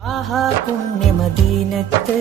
ஆஹா புண்ணியமதீனத்து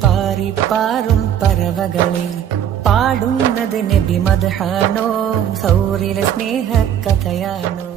பாரிப்பாரும் பறவகளே பாடும்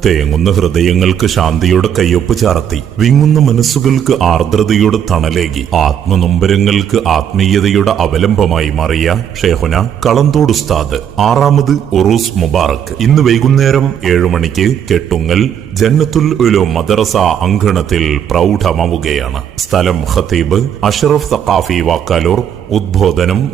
തേങ്ങുന്ന ഹൃദയങ്ങൾക്ക് ശാന്തിയുടെ കയ്യൊപ്പ് ചാർത്തി. വിങ്ങുന്ന മനസ്സുകൾക്ക് ആർദ്രതയുടെ തണലേകി. ആത്മനൊമ്പരങ്ങൾക്ക് ആത്മീയതയുടെ അവലംബമായി മാറിയ ഷേഹുന കളന്തോട് ഉസ്താദ്. ആറാമത് ഉറൂസ് മുബാറക്. ഇന്ന് വൈകുന്നേരം ഏഴു മണിക്ക് കെട്ടുങ്ങൽ ജന്നത്തുൽ ഉലു മദ്രസ അങ്കണത്തിൽ പ്രൗഢമാവുകയാണ്. സ്ഥലം ഖത്തീബ് അഷറഫ് സഖാഫി വാക്കാലൂർ ഉദ്ബോധനം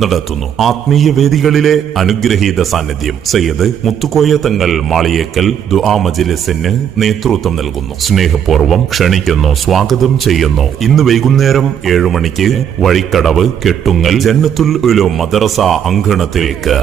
നടത്തുന്നു. ആത്മീയ വേദികളിലെ അനുഗ്രഹീത സാന്നിധ്യം. സയ്യദ് മുത്തുക്കോയ തങ്ങൾ മാളിയേക്കൽ ദുആ മജിലിസിന് നേതൃത്വം നൽകുന്നു. സ്നേഹപൂർവം ക്ഷണിക്കുന്നു സ്വാഗതം ചെയ്യുന്നു. ഇന്ന് വൈകുന്നേരം ഏഴു മണിക്ക് വഴിക്കടവ് കെട്ടുങ്ങൽ ജന്നത്തുൽ ഉലു മദ്രസ അങ്കണത്തിലേക്ക്